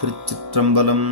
திருச்சிற்றம்பலம்.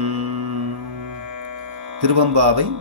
திருவம்பாவை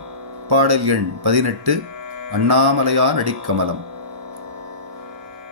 பாடல் எண் பதினெட்டு அண்ணாமலையான் அடிக்கமலம்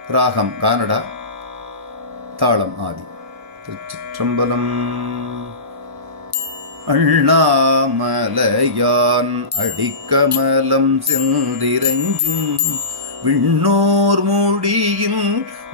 ராகம் கானடா தாளம் ஆதி. திருச்சிற்றம்பலம். அண்ணாமலையான் அடிக்கமலம் சென்றிரஞ்சும் விண்ணோர் மூடியின்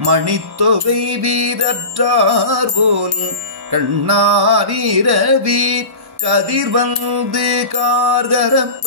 மணித்தொகை வீரற்றார் போல் கண்ணாரீரவி கதிர் வந்து கார்கரப்ப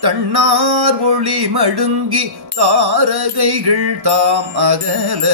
தன்னார் ஒளி மழுங்கி தாரகைகள் தாம் அகல.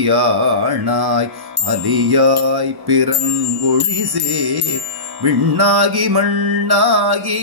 பெண்ணாகியானாய் அலியாய் பிறங்கொழி சேர் விண்ணாகி மண்ணாகி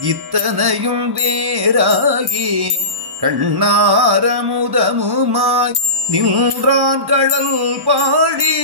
இத்தனையும் வேறாகி கண்ணாரமுதமுமாய் நின்றான் கடல் பாடி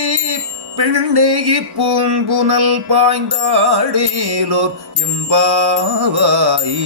பெண்ணேகி பூம்புனல் பாய்ந்தாடேலோர் எம்பாவாய்.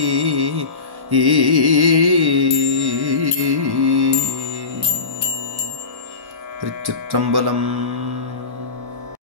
திருச்சிற்றம்பலம்.